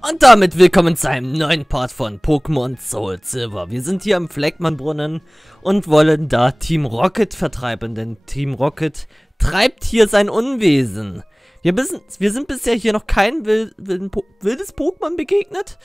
Und damit willkommen zu einem neuen Part von Pokémon Soul Silver. Wir sind hier am Fleckmannbrunnen und wollen da Team Rocket vertreiben, denn Team Rocket treibt hier sein Unwesen. Wir, müssen, wir sind bisher hier noch kein wild, wildes Pokémon begegnet.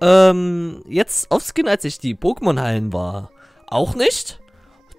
Ähm, jetzt offskin, als ich die Pokémon-Hallen war, auch nicht.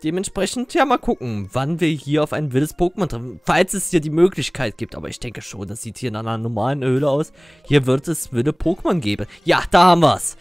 Dementsprechend, ja, mal gucken, wann wir hier auf ein wildes Pokémon treffen. Falls es hier die Möglichkeit gibt. Aber ich denke schon, das sieht hier in einer normalen Höhle aus. Hier wird es wilde Pokémon geben. Ja, da haben wir es.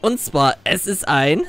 Und zwar, es ist ein...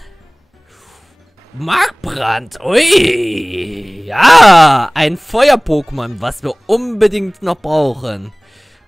Markbrand. Ui. Ja, ein Feuer-Pokémon, was wir unbedingt noch brauchen.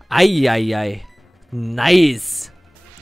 Eieiei. Nice.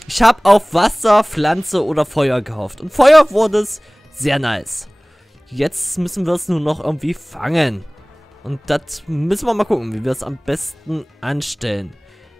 Ich habe auf Wasser, Pflanze oder Feuer gehofft. Und Feuer wurde es sehr nice. Jetzt müssen wir es nur noch irgendwie fangen. Und das müssen wir mal gucken, wie wir es am besten anstellen.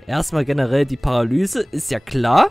Erstmal generell die Paralyse, ist ja klar.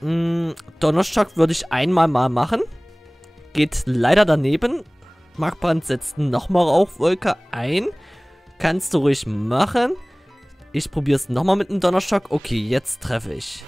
Hm, Donnerstag würde ich einmal mal machen. Geht leider daneben. Markbrand setzt nochmal Rauchwolke ein. Kannst du ruhig machen. Ich probiere es nochmal mit dem Donnerstock. Okay, jetzt treffe ich.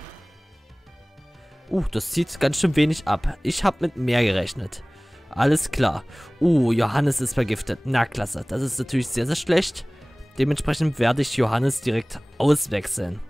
Uh, das zieht ganz schön wenig ab. Ich habe mit mehr gerechnet. Alles klar. Uh, Johannes ist vergiftet. Na, klasse. Das ist natürlich sehr, sehr schlecht. Dementsprechend werde ich Johannes direkt auswechseln.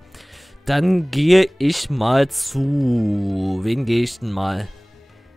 Dann gehe ich mal zu... Wen gehe ich denn mal?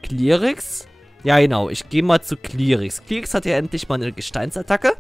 Clearix? Ja, genau. Ich gehe mal zu Clearix. Clearix hat ja endlich mal eine Gesteinsattacke.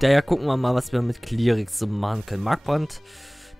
Daher gucken wir mal, was wir mit Clearix so machen können. Markbrand,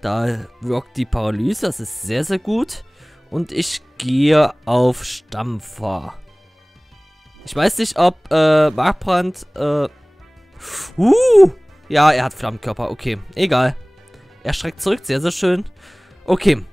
da wirkt die Paralyse. Das ist sehr, sehr gut. Und ich gehe auf Stampfer. Ich weiß nicht, ob äh, Markbrand, äh, uh, ja, er hat Flammenkörper, okay, egal. Er schreckt zurück, sehr, sehr schön. Okay,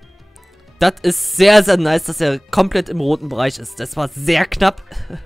das ist sehr, sehr nice, dass er komplett im roten Bereich ist. Das war sehr knapp.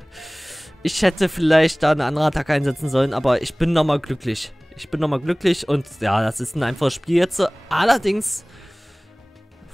Ich hätte vielleicht da eine andere Attacke einsetzen sollen, aber ich bin nochmal glücklich. Ich bin nochmal glücklich und ja, das ist ein einfaches Spiel jetzt. Allerdings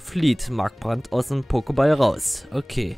flieht Markbrand aus dem Pokéball raus. Okay.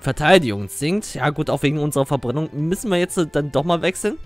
Verteidigung sinkt. Ja gut, auch wegen unserer Verbrennung müssen wir jetzt dann doch mal wechseln.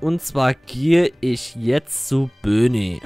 Und zwar gehe ich jetzt zu Böni.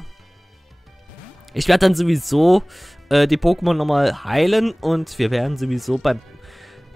Ich werde dann sowieso äh, die Pokémon nochmal heilen und wir werden sowieso beim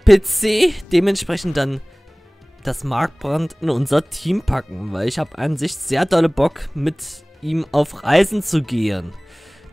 PC dementsprechend dann das Markbrand in unser Team packen, weil ich habe an sich sehr dolle Bock mit ihm auf Reisen zu gehen.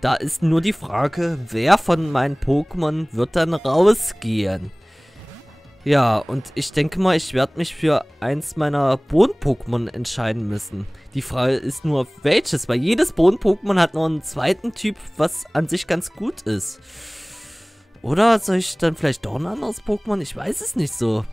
Da ist nur die Frage, wer von meinen Pokémon wird dann rausgehen? Ja, und ich denke mal, ich werde mich für eins meiner Boden-Pokémon entscheiden müssen. Die Frage ist nur, welches, weil jedes Boden-Pokémon hat noch einen zweiten Typ, was an sich ganz gut ist. Oder soll ich dann vielleicht doch ein anderes Pokémon? Ich weiß es nicht so.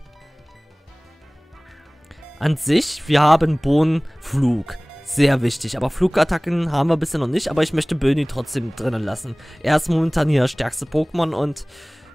An sich, wir haben Bodenflug. Sehr wichtig. Aber Flugattacken haben wir bisher noch nicht. Aber ich möchte Böni trotzdem drinnen lassen. Er ist momentan hier das stärkste Pokémon. Und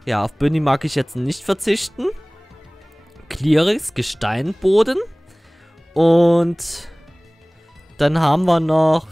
ja, auf Böni mag ich jetzt nicht verzichten. Clearix, Gesteinboden. Und dann haben wir noch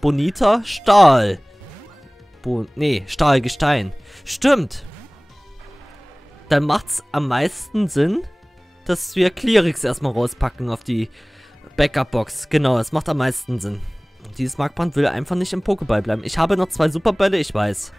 Bonita, Stahl. Bo nee, Stahl, Gestein. Stimmt. Dann macht es am meisten Sinn, dass wir Clearix erstmal rauspacken auf die Backup-Box. Genau, das macht am meisten Sinn. Dieses Markbrand will einfach nicht im Pokéball bleiben. Ich habe noch zwei Superbälle, ich weiß.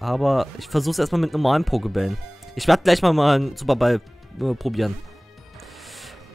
Aber ich versuche es erstmal mit normalen Pokébällen. Ich werde gleich mal, mal einen Superball äh, probieren.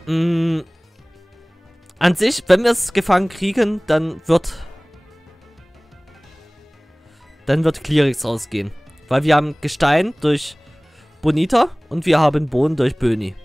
Mm, an sich, wenn wir es gefangen kriegen, dann wird... Dann wird Clearix rausgehen. Weil wir haben Gestein durch Bonita und wir haben Boden durch Böni.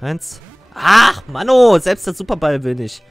Eins. Ach, Mano, selbst der Superball will nicht.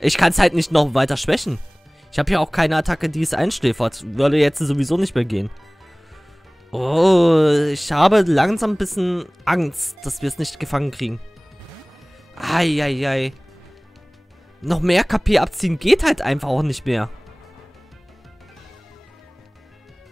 Ich kann es halt nicht noch weiter schwächen. Ich habe ja auch keine Attacke, die es einschläfert. Würde jetzt sowieso nicht mehr gehen. Oh, ich habe langsam ein bisschen Angst, dass wir es nicht gefangen kriegen. Eieiei. Noch mehr KP abziehen geht halt einfach auch nicht mehr.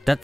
Das,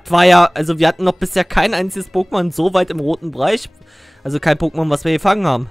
das war ja, also wir hatten noch bisher kein einziges Pokémon so weit im roten Bereich. Also kein Pokémon, was wir gefangen haben.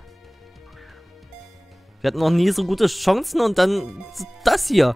Wir hatten noch nie so gute Chancen und dann das hier.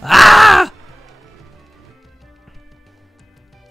Ah!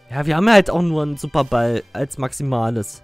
Ja, wir haben halt auch nur einen Superball als Maximales.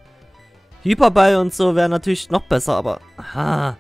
Hyperball und so wäre natürlich noch besser, aber... Aha.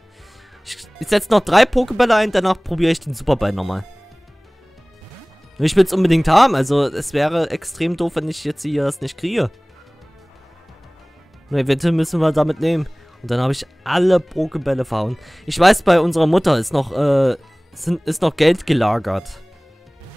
Ich, ich setze noch drei Pokébälle ein, danach probiere ich den Superball nochmal. Ich will es unbedingt haben, also es wäre extrem doof, wenn ich jetzt hier das nicht kriege. Und eventuell müssen wir damit nehmen. Und dann habe ich alle Pokebälle verhauen. Ich weiß, bei unserer Mutter ist noch, äh, sind, ist noch Geld gelagert.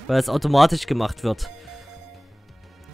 Weil es automatisch gemacht wird.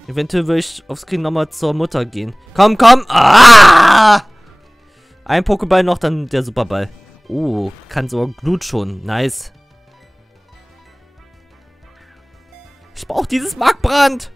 Eventuell würde ich aufs Screen nochmal zur Mutter gehen. Komm, komm! Ah! Ein Pokéball noch, dann der Superball. Oh, kann sogar Glut schon. Nice. Ich brauche dieses Markbrand.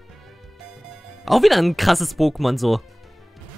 Auch wieder ein krasses Pokémon so.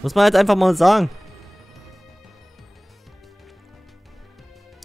Muss man halt einfach mal sagen.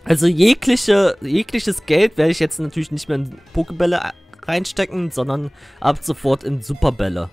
Also jegliche, jegliches Geld werde ich jetzt natürlich nicht mehr in Pokebälle reinstecken, sondern ab sofort in Superbälle.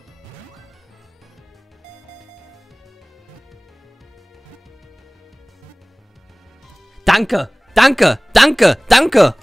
Danke, danke, danke, danke.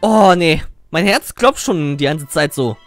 Oh, nee. Mein Herz klopft schon die ganze Zeit so.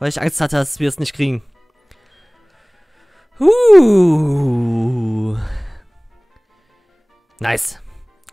Weil ich Angst hatte, dass wir es nicht kriegen. Uh. Nice.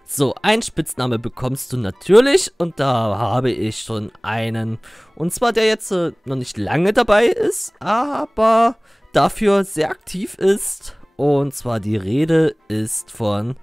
So, einen Spitzname bekommst du natürlich und da habe ich schon einen. Und zwar der jetzt äh, noch nicht lange dabei ist, aber dafür sehr aktiv ist. Und zwar die Rede ist von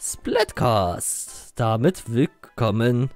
Splatcast. Damit willkommen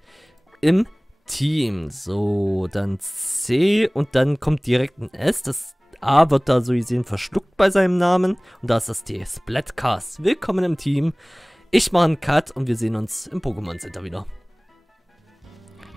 im Team. So, dann C und dann kommt direkt ein S. Das A wird da so gesehen verschluckt bei seinem Namen. Und da ist das T. Splatcast. Willkommen im Team. Ich mache einen Cut und wir sehen uns im Pokémon Center wieder.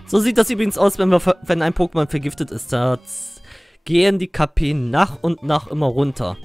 So sieht das übrigens aus, wenn, wir, wenn ein Pokémon vergiftet ist. Da gehen die KP nach und nach immer runter,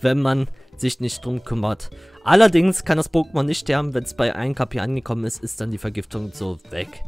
wenn man sich nicht drum kümmert. Allerdings kann das Pokémon nicht sterben, wenn es bei 1 KP angekommen ist, ist dann die Vergiftung so weg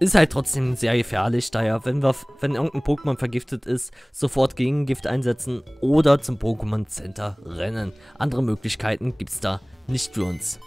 ist halt trotzdem sehr gefährlich, daher, wenn wir, wenn irgendein Pokémon vergiftet ist, sofort Gegengift einsetzen oder zum Pokémon Center rennen. Andere Möglichkeiten gibt es da nicht für uns.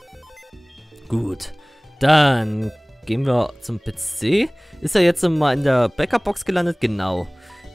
Gut, dann gehen wir zum PC. Ist er jetzt mal in der Backup-Box gelandet? Genau.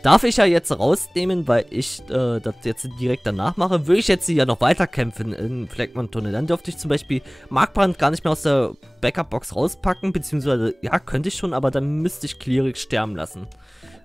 Darf ich ja jetzt rausnehmen, weil ich äh, das jetzt direkt danach mache. Würde ich jetzt ja noch weiter kämpfen in Fleckmann-Tunnel. Dann dürfte ich zum Beispiel Markbrand gar nicht mehr aus der Backup-Box rauspacken. Beziehungsweise, ja, könnte ich schon, aber dann müsste ich Cleric sterben lassen.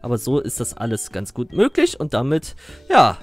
Aber so ist das alles ganz gut möglich. Und damit, ja,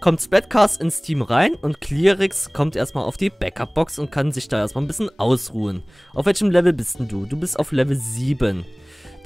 kommt Splatcast ins Team rein und Clearix kommt erstmal auf die Backup-Box und kann sich da erstmal ein bisschen ausruhen. Auf welchem Level bist denn du? Du bist auf Level 7.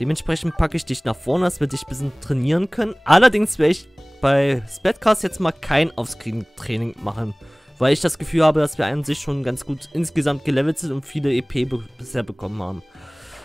Dementsprechend packe ich dich nach vorne, dass wir dich ein bisschen trainieren können. Allerdings werde ich bei Splatcast jetzt mal kein Offscreen-Training machen. Weil ich das Gefühl habe, dass wir an sich schon ganz gut insgesamt gelevelt sind und viele EP be bisher bekommen haben.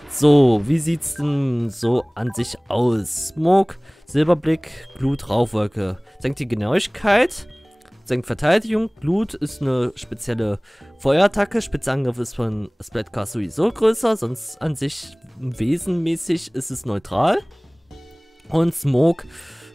So, wie sieht's denn so an sich aus? Smoke, Silberblick, Glut, Rauchwolke. Senkt die Genauigkeit senkt Verteidigung. Blut ist eine spezielle Feuerattacke. Spitzangriff ist von Splatcast sowieso größer. Sonst an sich wesenmäßig ist es neutral. Und Smoke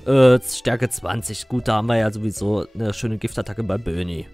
äh, Stärke 20. Gut, da haben wir ja sowieso eine schöne Giftattacke bei Bernie.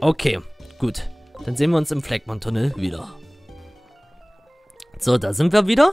Okay, gut. Dann sehen wir uns im Fleckmann-Tunnel wieder. So, da sind wir wieder.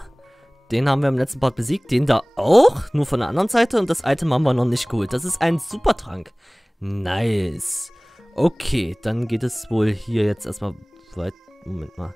Den haben wir im letzten Part besiegt. Den da auch, nur von der anderen Seite. Und das Item haben wir noch nicht geholt. Das ist ein Supertrank. Nice. Okay, dann geht es wohl hier jetzt erstmal weit... Moment mal.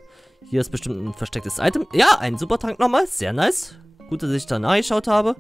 Hier ist bestimmt ein verstecktes Item. Ja, ein Supertank nochmal. Sehr nice. Gut, dass ich da nachgeschaut habe.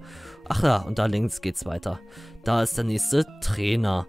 Ach ja, und da links geht's weiter. Da ist der nächste Trainer.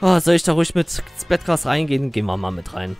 Oh, soll ich da ruhig mit Splatgrass reingehen? Gehen wir mal mit rein.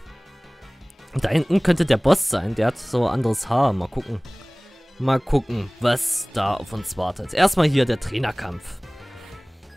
Und da hinten könnte der Boss sein. Der hat so anderes Haar. Mal gucken. Mal gucken, was da auf uns wartet. Erstmal hier der Trainerkampf.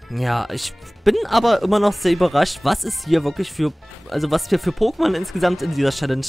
Ja, ich bin aber immer noch sehr überrascht, was ist hier wirklich für, also was wir für Pokémon insgesamt in dieser Challenge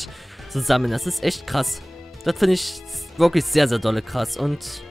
zusammen. Das ist echt krass. Das finde ich wirklich sehr, sehr dolle krass. Und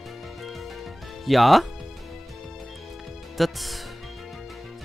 ja, das,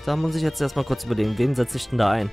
da muss ich jetzt erstmal kurz überlegen, wen setze ich denn da ein?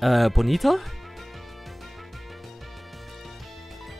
Äh, Bonita?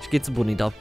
Ich gehe zu Bonita.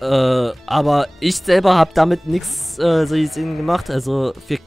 Äh, aber ich selber habe damit nichts äh, so gemacht. Also wir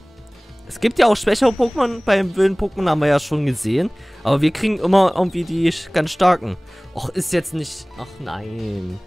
es gibt ja auch schwächere Pokémon, beim wilden Pokémon haben wir ja schon gesehen. Aber wir kriegen immer irgendwie die ganz starken. Och, ist jetzt nicht... Ach nein.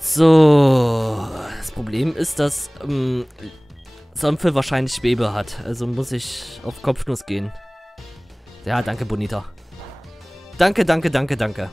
So. Das Problem ist, dass ähm, Sonfel wahrscheinlich Schwebe hat. Also muss ich auf Kopfnuss gehen. Ja, danke, Bonita. Danke, danke, danke, danke.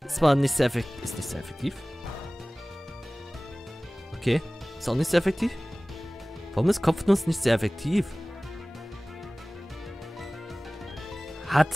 Das war nicht sehr effektiv. Ist nicht sehr effektiv. Okay. Ist auch nicht sehr effektiv. Warum ist Kopfnuss nicht sehr effektiv? Hat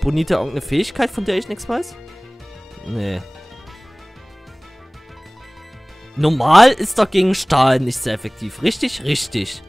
Bonita irgendeine Fähigkeit, von der ich nichts weiß? Nee. Normal ist doch gegen Stahl nicht sehr effektiv. Richtig? Richtig.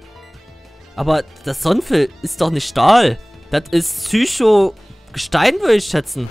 Aber das Sonnenfell ist doch nicht Stahl. Das ist Psycho-Gestein, würde ich schätzen.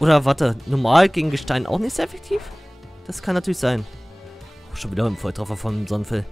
Oder warte, normal gegen Gestein auch nicht sehr effektiv? Das kann natürlich sein. Oh, schon wieder ein Volltreffer von Sonnenfell.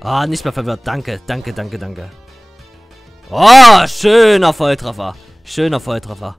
Ah, nicht mehr verwirrt. Danke, danke, danke, danke. Oh, schöner Volltreffer. Schöner Volltreffer.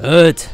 Gut.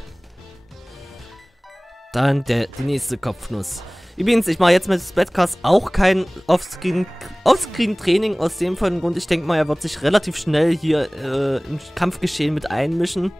Dann der, die nächste Kopfnuss. Übrigens, ich mache jetzt mit Splatcast auch kein Offscreen-Training aus dem Grund. Ich denke mal, er wird sich relativ schnell hier äh, im Kampfgeschehen mit einmischen.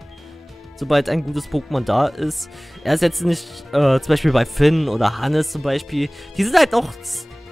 Sobald ein gutes Pokémon da ist. Er ist jetzt nicht, äh, zum Beispiel bei Finn oder Hannes zum Beispiel. Die sind halt noch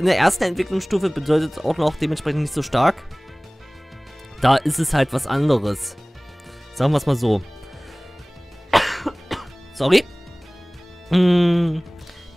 in der ersten Entwicklungsstufe, bedeutet auch noch dementsprechend nicht so stark. Da ist es halt was anderes. Sagen wir es mal so. Sorry. Mmh.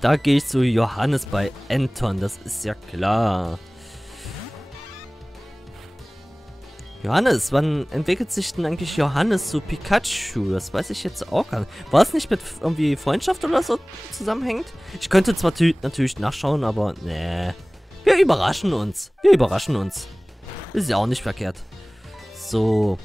Da gehe ich zu Johannes bei Anton, das ist ja klar. Johannes, wann entwickelt sich denn eigentlich Johannes zu Pikachu? Das weiß ich jetzt auch gar nicht. War es nicht mit irgendwie Freundschaft oder so zusammenhängt? Ich könnte zwar natürlich nachschauen, aber nee. Wir überraschen uns. Wir überraschen uns. Ist ja auch nicht verkehrt. So.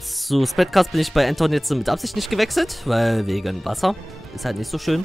Zu Spreadcast bin ich bei Anton jetzt mit Absicht nicht gewechselt, weil wegen Wasser. Ist halt nicht so schön.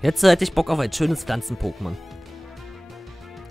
Jetzt hätte ich Bock auf ein schönes Pflanzen-Pokémon.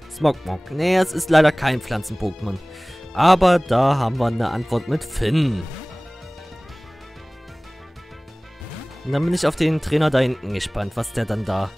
Smogmog. Nee, es ist leider kein Pflanzen-Pokémon. Aber da haben wir eine Antwort mit Finn. Und dann bin ich auf den Trainer da hinten gespannt, was der dann da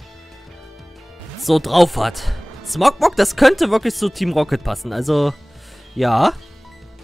so drauf hat. Smogmog, das könnte wirklich zu Team Rocket passen. Also, ja.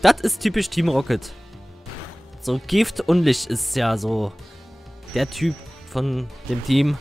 Das ist typisch Team Rocket. So Gift und Licht ist ja so der Typ von dem Team.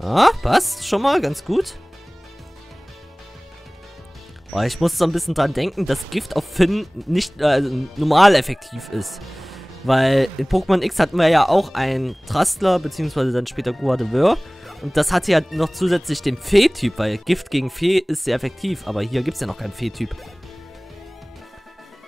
Ah, passt schon mal, ganz gut. Oh, ich muss so ein bisschen dran denken, dass Gift auf Finn nicht äh, normal effektiv ist. Weil in Pokémon X hatten wir ja auch einen Trastler, beziehungsweise dann später Guadeveur. Und das hatte ja noch zusätzlich den Fee-Typ, weil Gift gegen Fee ist sehr effektiv. Aber hier gibt es ja noch keinen Fee-Typ.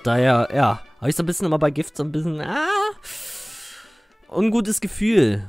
Daher, ja, habe ich so ein bisschen immer bei Gift so ein bisschen, ah, ungutes Gefühl.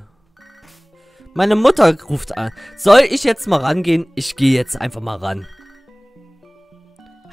Meine Mutter ruft an. Soll ich jetzt mal rangehen? Ich gehe jetzt einfach mal ran.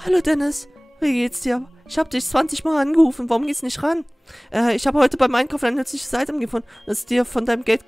Hallo Dennis, wie geht's dir? Ich habe dich 20 Mal angerufen, warum gehst du nicht ran? Äh, ich habe heute beim Einkaufen ein nützliches Item gefunden, das dir von deinem Geld...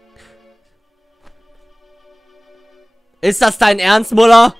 Ist das dein Ernst, Muller?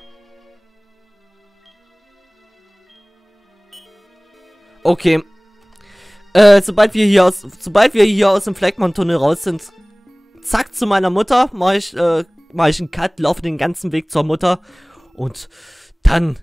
Okay. Äh, sobald wir hier aus, sobald wir hier aus dem Fleckmann-Tunnel raus sind, zack, zu meiner Mutter, mache ich, äh, mach ich einen Cut, laufe den ganzen Weg zur Mutter und dann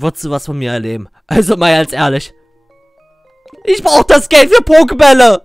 wird sie was von mir erleben. Also mal als ehrlich. Ich brauche das Geld für Pokebälle.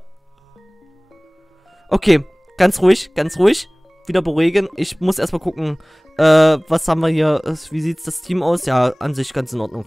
Okay, ganz ruhig, ganz ruhig. Wieder beruhigen. Ich muss erstmal gucken, äh, was haben wir hier? Wie sieht das Team aus? Ja, an sich ganz in Ordnung.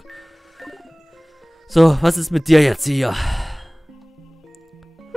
So, was ist mit dir jetzt hier?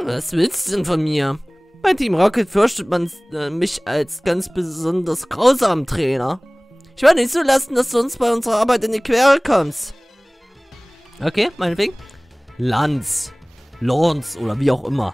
Was willst du denn von mir? Bei Team Rocket fürchtet man äh, mich als ganz besonders grausamen Trainer. Ich werde nicht zulassen, dass du uns bei unserer Arbeit in die Quere kommst. Okay, meinetwegen. Lanz, Lawrence oder wie auch immer.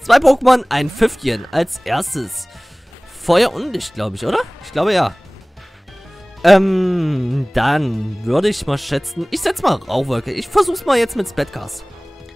Zwei Pokémon, ein Pfiffchen als erstes. Feuer und Licht, glaube ich, oder? Ich glaube ja. Ähm, dann würde ich mal schätzen, ich setze mal Rauchwolke. Ich versuch's mal jetzt mit Splatcast.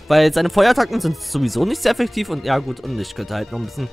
Weil seine Feuerattacken sind sowieso nicht sehr effektiv und ja gut, und ich könnte halt noch ein bisschen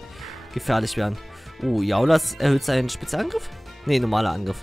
gefährlich werden. Oh, Jaulas erhöht seinen Spezialangriff? Ne, normaler Angriff.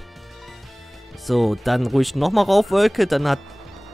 So, dann ruhig nochmal Raufwolke, dann hat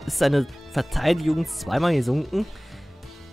ist seine Verteidigung zweimal gesunken.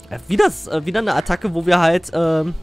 Ja, wieder, äh, wieder eine Attacke, wo wir halt, ähm,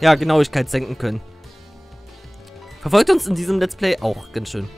ja, Genauigkeit senken können. Verfolgt uns in diesem Let's Play auch ganz schön.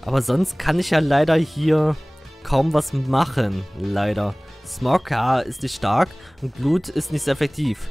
Aber sonst kann ich ja leider hier kaum was machen. Leider. Smog, ja, ist nicht stark und Blut ist nicht sehr effektiv.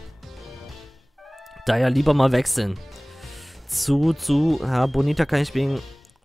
Daher lieber mal wechseln. Zu, zu, ja, Bonita kann ich wegen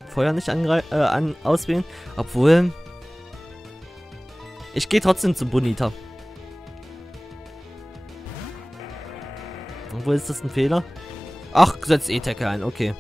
Feuer nicht äh, an, auswählen. Obwohl, Ich gehe trotzdem zu Bonita. Wo ist das ein Fehler? Ach, setzt E-Tackle ein, okay.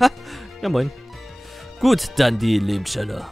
ja, moin. Gut, dann die Lebensstelle.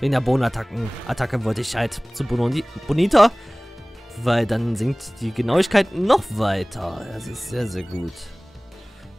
Wegen der Bohnenattacken. Attacke wollte ich halt zu Bononi Bonita. Weil dann sinkt die Genauigkeit noch weiter. Das ist sehr, sehr gut.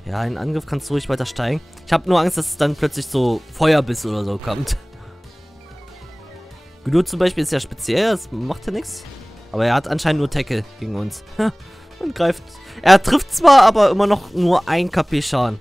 Ja, ein Angriff kannst du ruhig weiter steigen. Ich habe nur Angst, dass es dann plötzlich so Feuerbiss oder so kommt. Gnu zum Beispiel ist ja speziell, das macht ja nichts. Aber er hat anscheinend nur Tackle gegen uns. Und greift. Er trifft zwar, aber immer noch nur ein KP Schaden.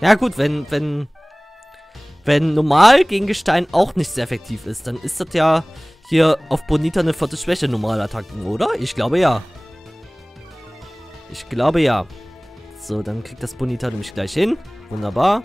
Ja gut, wenn, wenn, wenn normal gegen Gestein auch nicht sehr effektiv ist, dann ist das ja hier auf Bonita eine vierte Schwäche normale Attacken, oder? Ich glaube ja. Ich glaube ja. So, dann kriegt das Bonita nämlich gleich hin. Wunderbar.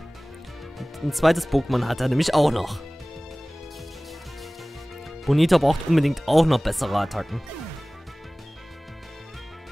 Und ein zweites Pokémon hat er nämlich auch noch. Bonita braucht unbedingt auch noch bessere Attacken.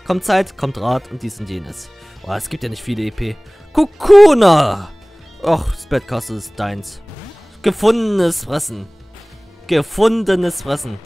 Kommt Zeit, kommt Rat und dies und jenes. Oh, es gibt ja nicht viele EP. Kukuna! Och, Spetcastle ist deins. Gefundenes Fressen. Gefundenes Fressen.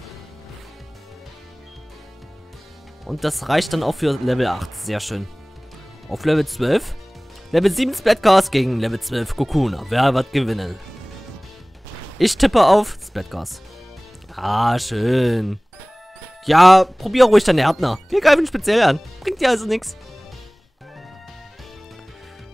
Und das reicht dann auch für Level 8. Sehr schön. Auf Level 12. Level 7 Splatcast gegen Level 12 Kokuna. Wer wird gewinnen? Ich tippe auf Splatcast. Ah, schön. Ja, probier ruhig deinen Erdner. Wir greifen speziell an. Bringt dir also nichts.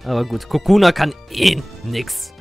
Aber gut, Kokuna kann eh nix.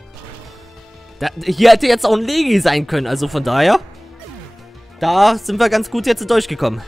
Da, hier hätte jetzt auch ein Legi sein können, also von daher. Da sind wir ganz gut jetzt durchgekommen.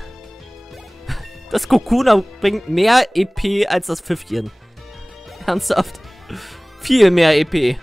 Das Kokuna bringt mehr EP als das Pfiffchen. Ernsthaft. Viel mehr EP.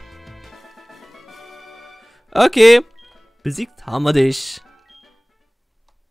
Okay. Besiegt haben wir dich.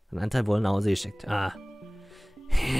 Ein Anteil wohl nach Hause geschickt. Ah.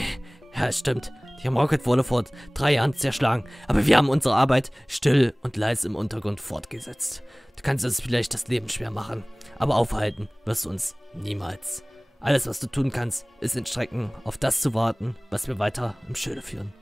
Ja, stimmt. Die haben Rocket wurde vor drei Jahren zerschlagen. Aber wir haben unsere Arbeit still und leise im Untergrund fortgesetzt. Du kannst uns vielleicht das Leben schwer machen. Aber aufhalten wirst du uns niemals. Alles, was du tun kannst, ist in Strecken auf das zu warten, was wir weiter im Schilde führen.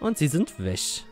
Und sie sind weg.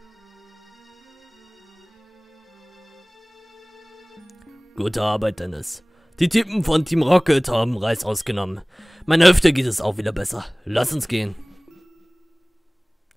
Gute Arbeit, Dennis. Die Typen von Team Rocket haben Reis ausgenommen. Meiner Hüfte geht es auch wieder besser. Lass uns gehen.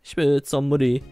Ich will zur Mutti.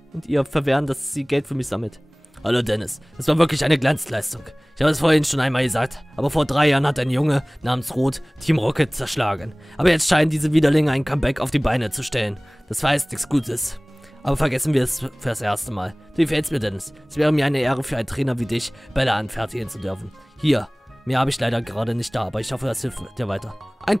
Und ihr verwehren, dass sie Geld für mich sammelt. Hallo Dennis, das war wirklich eine Glanzleistung. Ich habe es vorhin schon einmal gesagt, aber vor drei Jahren hat ein Junge namens Rot Team Rocket zerschlagen. Aber jetzt scheinen diese Widerlinge ein Comeback auf die Beine zu stellen. Das heißt nichts Gutes. Aber vergessen wir es für das erste Mal. Du gefällst mir, Dennis. Es wäre mir eine Ehre für einen Trainer wie dich, Bälle anfertigen zu dürfen. Hier, mehr habe ich leider gerade nicht da, aber ich hoffe, das hilft dir weiter. Ein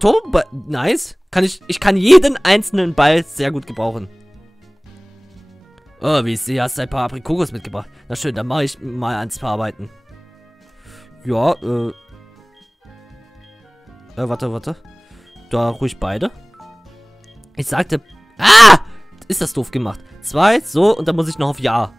Tor? Nice. Kann ich, ich kann jeden einzelnen Ball sehr gut gebrauchen. Oh, wie ich sehe, hast du ein paar Aprikokos mitgebracht. Na schön, dann mache ich mal eins verarbeiten. Ja, äh. Äh, warte, warte. Da ruhig beide. Ich sagte. Ah! Ist das doof gemacht. Zwei, so, und dann muss ich noch auf Ja.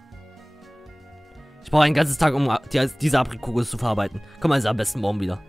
Ich brauche einen ganzen Tag, um die, diese Aprikokos zu verarbeiten. Komm also am besten morgen wieder.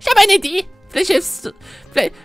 Ich habe eine Idee. Vielleicht hilfst du. Vielleicht.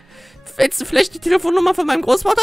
Willst du vielleicht die Telefonnummer von meinem Großvater?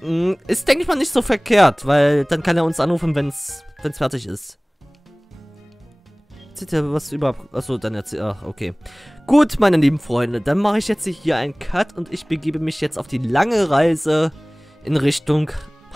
Hm, ist, denke ich mal, nicht so verkehrt, weil dann kann er uns anrufen, wenn es fertig ist. Erzählt er was über... Achso, dann erzählt... Ach, okay. Gut, meine lieben Freunde, dann mache ich jetzt hier einen Cut und ich begebe mich jetzt auf die lange Reise in Richtung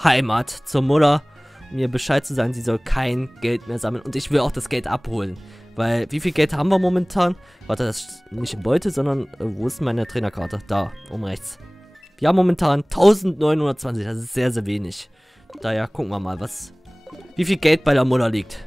Heimat zur Mutter, um mir Bescheid zu sagen, sie soll kein Geld mehr sammeln und ich will auch das Geld abholen. Weil, wie viel Geld haben wir momentan? Warte, das ist nicht im Beute, sondern äh, wo ist meine Trainerkarte? Da, oben rechts. Haben momentan 1920, das ist sehr, sehr wenig. Daher gucken wir mal, was, wie viel Geld bei der Mutter liegt.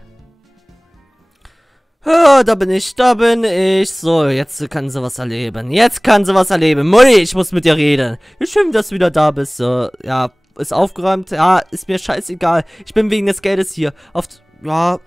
Ah, da bin ich, da bin ich. So, jetzt kann sie was erleben. Jetzt kann sie was erleben. Mutti, ich muss mit dir reden. Schön, dass du wieder da bist. So, ja, ist aufgeräumt. Ja, ist mir scheißegal. Ich bin wegen des Geldes hier. Auf, ja,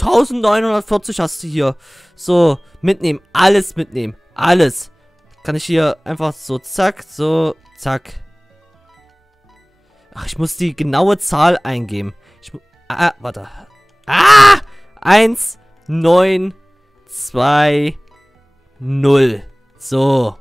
1940 hast du hier. So, mitnehmen. Alles mitnehmen. Alles. Kann ich hier einfach so zack, so Zack. Ach, ich muss die genaue Zahl eingeben. Ich muss... Ah, warte. Ah! 1, 9, 2, 0. So.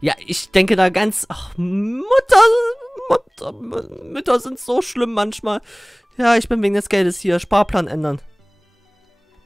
Ja, ich denke da ganz... Ach, Mutter... Mutter... Mütter sind so schlimm manchmal. Ja, ich bin wegen des Geldes hier. Sparplan ändern.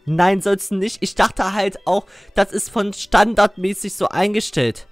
Nein, sollst du nicht. Ich dachte halt auch, das ist von standardmäßig so eingestellt.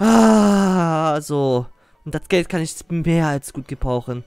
Ah, so. Und das Geld kann ich mehr als gut gebrauchen.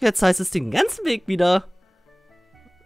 Jetzt heißt es den ganzen Weg wieder.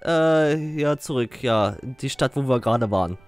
Äh, ja, zurück. Ja, die Stadt, wo wir gerade waren.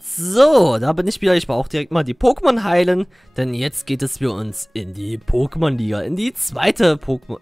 So, da bin ich wieder. Ich war auch direkt mal die Pokémon heilen. Denn jetzt geht es für uns in die Pokémon-Liga. In die zweite Pokémon...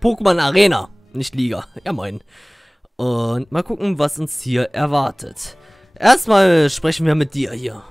Pokémon Arena. Nicht Liga. Ja, moin. Und mal gucken, was uns hier erwartet. Erstmal sprechen wir mit dir hier.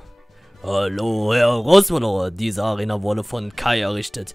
Hallo, Herr Roswallow. Diese Arena wurde von Kai errichtet.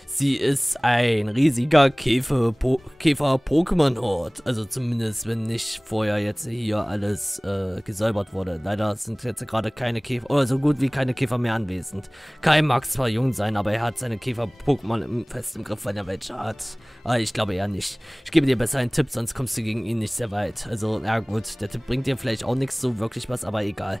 Sie ist ein riesiger Käfer-Pokémon-Hort. Also zumindest, wenn nicht vorher jetzt hier alles äh, gesäubert wurde. Leider sind jetzt gerade keine Käfer, oder so gut wie keine Käfer mehr anwesend. Kai mag zwar jung sein, aber er hat seine Käfer-Pokémon im Griff, wenn er welche hat. Aber ah, ich glaube eher nicht. Ich gebe dir besser einen Tipp, sonst kommst du gegen ihn nicht sehr weit. Also, ja gut, der Tipp bringt dir vielleicht auch nichts so wirklich was, aber egal.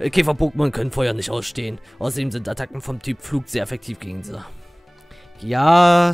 Äh, Käfer-Pokémon können Feuer nicht ausstehen. Außerdem sind Attacken vom Typ Flug sehr effektiv gegen sie. Ja,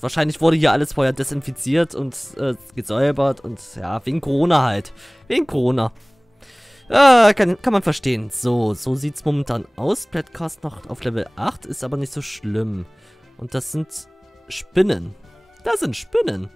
wahrscheinlich wurde hier alles vorher desinfiziert und äh, gesäubert und ja, wegen Corona halt. Wegen Corona. Ja, kann, kann man verstehen. So, so sieht es momentan aus. Platcast noch auf Level 8, ist aber nicht so schlimm. Und das sind Spinnen. Das sind Spinnen.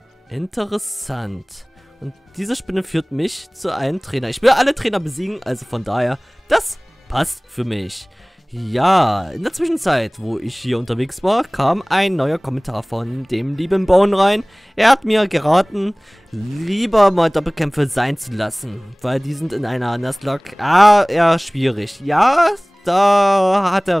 Interessant. Und diese Spinne führt mich zu einem Trainer. Ich will alle Trainer besiegen, also von daher, das passt für mich. Ja, in der Zwischenzeit, wo ich hier unterwegs war, kam ein neuer Kommentar von dem lieben Bone rein. Er hat mir geraten, lieber mal Doppelkämpfe sein zu lassen, weil die sind in einer Nuzlocke, ah, eher schwierig. Ja, da hat er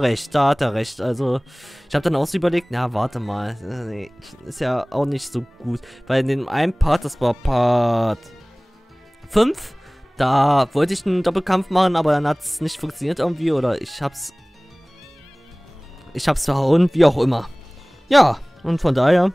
recht, da hat er recht. Also, ich habe dann auch so überlegt, na, warte mal, nee, ist ja auch nicht so gut, weil in dem einen Part, das war Part 5, da wollte ich einen Doppelkampf machen, aber dann hat es nicht funktioniert irgendwie oder ich hab's ich hab's verhauen, wie auch immer. Ja, und von daher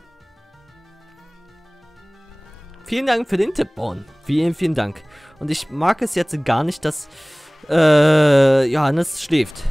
Vielen Dank für den Tipp, Born. Vielen, vielen Dank. Und ich mag es jetzt gar nicht, dass äh, Johannes schläft.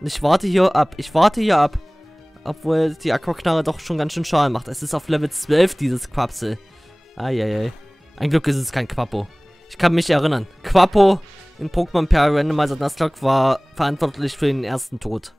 Und ich warte hier ab. Ich warte hier ab. Obwohl die Aquaknarre doch schon ganz schön Schaden macht. Es ist auf Level 12, dieses Quapsel. Eieiei. Ein Glück ist es kein Quappo. Ich kann mich erinnern. Quappo in Pokémon Per Randomizer Nuzlocke war verantwortlich für den ersten Tod.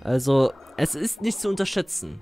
Also, es ist nicht zu unterschätzen.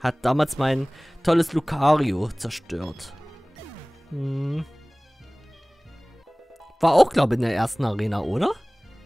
Hat damals mein tolles Lucario zerstört. Hm. War auch, glaube ich, in der ersten Arena, oder?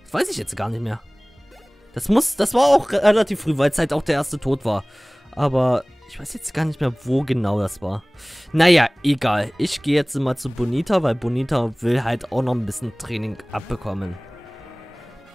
Das weiß ich jetzt gar nicht mehr. Das muss, das war auch relativ früh, weil es halt auch der erste Tod war. Aber ich weiß jetzt gar nicht mehr, wo genau das war. Naja, egal. Ich gehe jetzt mal zu Bonita, weil Bonita will halt auch noch ein bisschen Training abbekommen.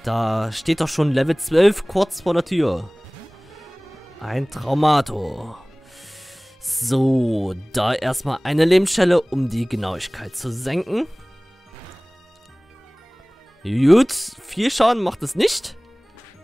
Da steht doch schon Level 12 kurz vor der Tür. Ein Traumato. So, da erstmal eine Lebensschelle, um die Genauigkeit zu senken. Gut, viel Schaden macht es nicht.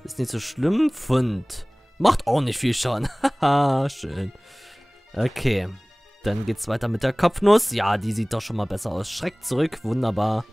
Ist nicht so schlimm. Pfund. Macht auch nicht viel Schaden. Haha, schön. Okay. Dann geht's weiter mit der Kopfnuss. Ja, die sieht doch schon mal besser aus. Schreckt zurück. Wunderbar.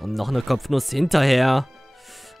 Und noch eine Kopfnuss hinterher.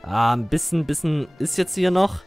Ah, ein bisschen, bisschen ist jetzt hier noch.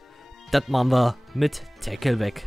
Das machen wir mit Tackle weg.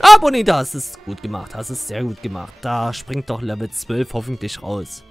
Ah, Bonita, hast es gut gemacht. Hast es sehr gut gemacht. Da springt doch Level 12 hoffentlich raus.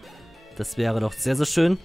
Das wäre doch sehr, sehr schön.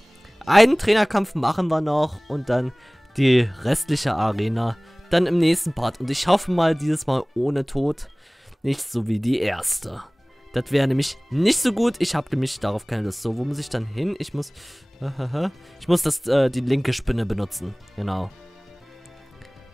Einen Trainerkampf machen wir noch und dann die restliche Arena dann im nächsten Part. Und ich hoffe mal, dieses Mal ohne Tod. Nicht so wie die erste. Das wäre nämlich nicht so gut. Ich habe nämlich darauf keine Lust. So, wo muss ich dann hin? Ich muss... Ich muss das, äh, die linke Spinne benutzen. Genau.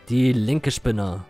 Die linke Spinne.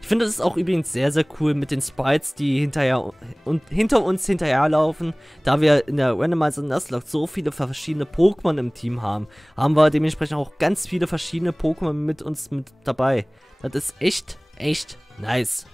Ich finde es auch übrigens sehr, sehr cool mit den Sprites, die hinterher und hinter uns hinterherlaufen. Da wir in der Randomizer Nuzlocke so viele verschiedene Pokémon im Team haben, haben wir dementsprechend auch ganz viele verschiedene Pokémon mit uns mit dabei. Das ist echt, echt nice.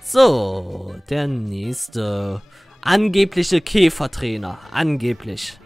So, der nächste. Angebliche Käfertrainer. Angeblich.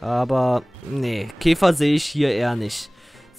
Aber, nee, Käfer sehe ich hier eher nicht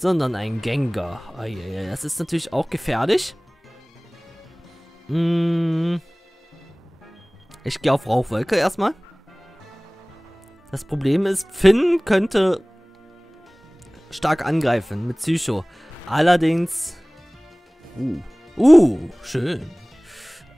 sondern ein Gengar. Eieiei, das ist natürlich auch gefährlich. Hm. Ich gehe auf Rauchwolke erstmal. Das Problem ist, Finn könnte stark angreifen mit Psycho. Allerdings Uh. Uh, schön.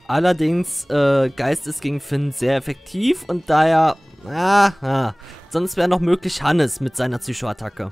Allerdings, äh, Geist ist gegen Finn sehr effektiv und daher, ah, ah. sonst wäre noch möglich Hannes mit seiner Psycho-Attacke.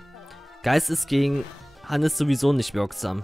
Geist ist gegen Hannes sowieso nicht wirksam.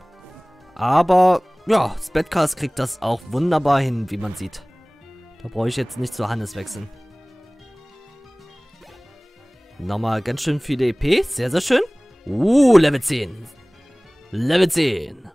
Aber, ja, Spetcast kriegt das auch wunderbar hin, wie man sieht. Da brauche ich jetzt nicht zu Hannes wechseln. Nochmal ganz schön viele EP. Sehr, sehr schön. Uh, Level 10. Level 10.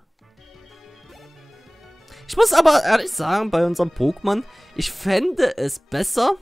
Ich muss aber ehrlich sagen, bei unserem Pokémon, ich fände es besser,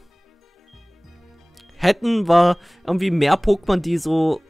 hätten wir irgendwie mehr Pokémon, die so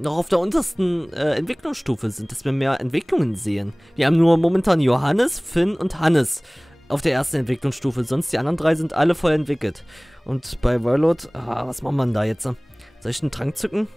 noch auf der untersten äh, Entwicklungsstufe sind, dass wir mehr Entwicklungen sehen. Wir haben nur momentan Johannes, Finn und Hannes auf der ersten Entwicklungsstufe, sonst die anderen drei sind alle voll entwickelt. Und bei Warlord, ah, was macht man da jetzt? Soll ich einen Trank zücken?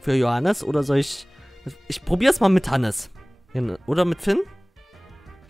Für Johannes oder soll ich... Ich probiere es mal mit Hannes. Oder mit Finn?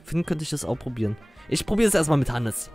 Finn könnte ich das auch probieren. Ich probiere es erstmal mit Hannes.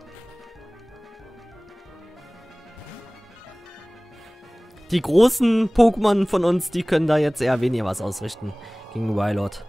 Die großen Pokémon von uns, die können da jetzt eher weniger was ausrichten gegen Wylord.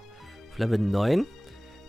Auf Level 9.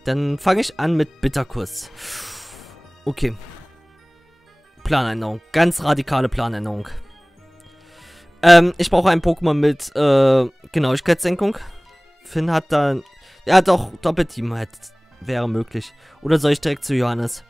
Dann fange ich an mit Bitterkuss. Okay. Planänderung. Ganz radikale Planänderung. Ähm, ich brauche ein Pokémon mit äh, Genauigkeitssenkung. Finn hat da... Ja, doch, Doppelteam halt wäre möglich. Oder soll ich direkt zu Johannes?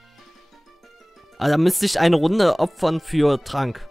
Also, da müsste ich eine Runde opfern für Trank.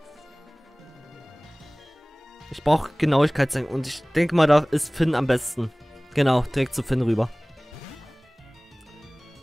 Ich brauche Genauigkeitssenkung. Und ich denke mal, da ist Finn am besten. Genau, direkt zu Finn rüber.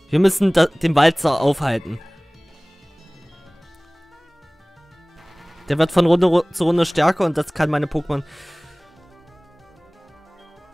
Wir müssen den Walzer aufhalten. Der wird von Runde zu Runde stärker und das kann meine Pokémon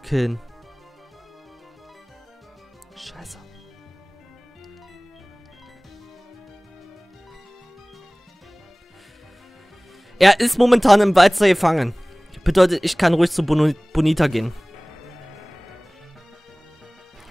killen. Scheiße. Er ist momentan im Walzer gefangen. Bedeutet, ich kann ruhig zu Bonita gehen.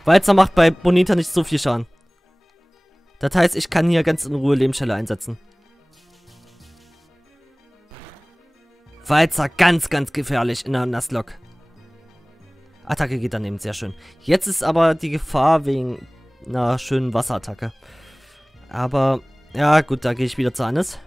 Walzer macht bei Bonita nicht so viel Schaden. Das heißt, ich kann hier ganz in Ruhe Lebensschelle einsetzen. Walzer ganz, ganz gefährlich in der Nuzlocke. Attacke geht daneben, sehr schön. Jetzt ist aber die Gefahr wegen einer schönen Wasserattacke. Aber, ja gut, da gehe ich wieder zu Hannes.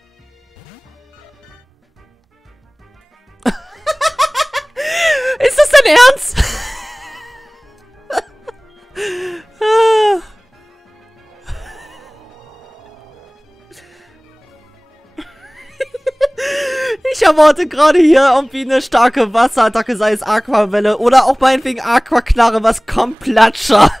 Erwarte gerade hier irgendwie eine starke Wasserattacke, sei es Aquavelle oder auch meinetwegen Aquaknarre, was kommt Platscher.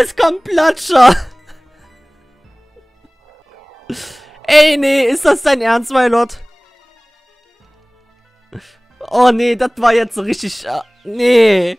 Es kommt Platscher. Ey, nee, ist das dein Ernst, mein Lord? Oh, nee, das war jetzt so richtig... Uh, nee.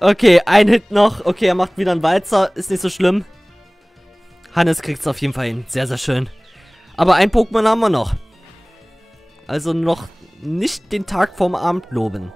Okay, ein Hit noch. Okay, er macht wieder einen Walzer. Ist nicht so schlimm. Hannes kriegt es auf jeden Fall hin. Sehr, sehr schön. Aber ein Pokémon haben wir noch. Also noch nicht den Tag vorm Abend loben.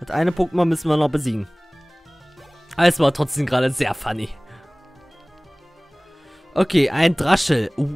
Das eine Pokémon müssen wir noch besiegen. Aber es war trotzdem gerade sehr funny. Okay, ein Draschel. Uh,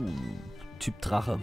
Typ Drache.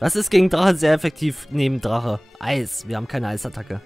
Das ist gegen Drache sehr effektiv neben Drache. Eis. Wir haben keine Eisattacke.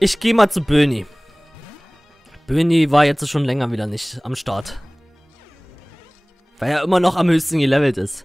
Ich gehe mal zu Böni. Böni war jetzt schon länger wieder nicht am Start. Weil er immer noch am höchsten gelevelt ist.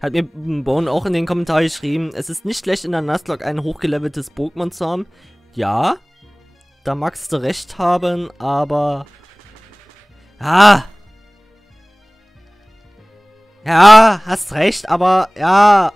Hat mir Bone auch in den Kommentaren geschrieben, es ist nicht schlecht in der Nuzlocke ein hochgeleveltes Pokémon zu haben. Ja, da magst du recht haben, aber... Ja. Ja, hast recht, aber ja...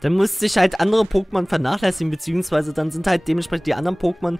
Dann musste ich halt andere Pokémon vernachlässigen, beziehungsweise dann sind halt dementsprechend die anderen Pokémon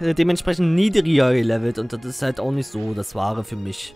äh, dementsprechend niedriger gelevelt und das ist halt auch nicht so das Wahre für mich.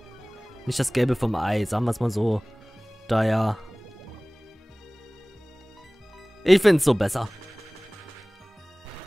Nicht das Gelbe vom Ei, sagen wir es mal so. Daher... Ich finde es so besser.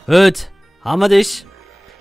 Hört, haben wir dich.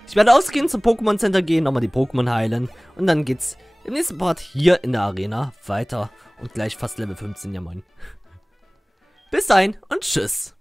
Ich werde ausgehend zum Pokémon Center gehen, nochmal die Pokémon heilen. Und dann geht's im nächsten Part hier in der Arena weiter. Und gleich fast Level 15, ja moin. Bis dahin und tschüss.